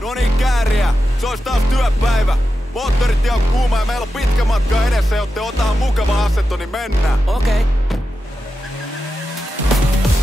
No niin, kääriä. Se olisi taas työpäivä. Moottoritie on kuuma ja meillä on pitkä matka edessä, jotta otetaan mukava asetto, niin mennään. Okei. Okay.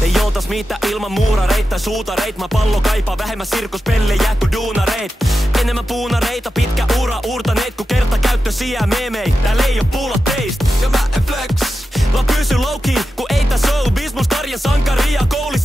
Ei oltas mitä ilman muurareita suutareit Mä pallo kaipaa vähemmän sirkuspellejä kuin duunareit Enemmän puunareita, pitkä ura uurtaneet Kun kerta käyttö sijää meemei Täällä ei oo puulla teist Ja mä en flex Vaan pysy low key, kun ei tää showbiz Mus tarja sankaria, kouli,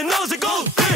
and those that go.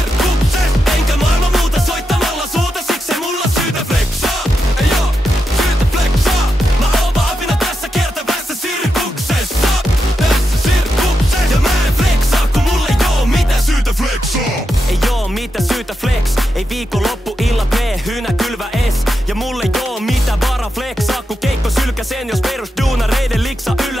Hynä kylvä es. Ja mulle ei oo mitä vara flexaa Kun keikko sylkä sen jos perus duunareiden liksa yllä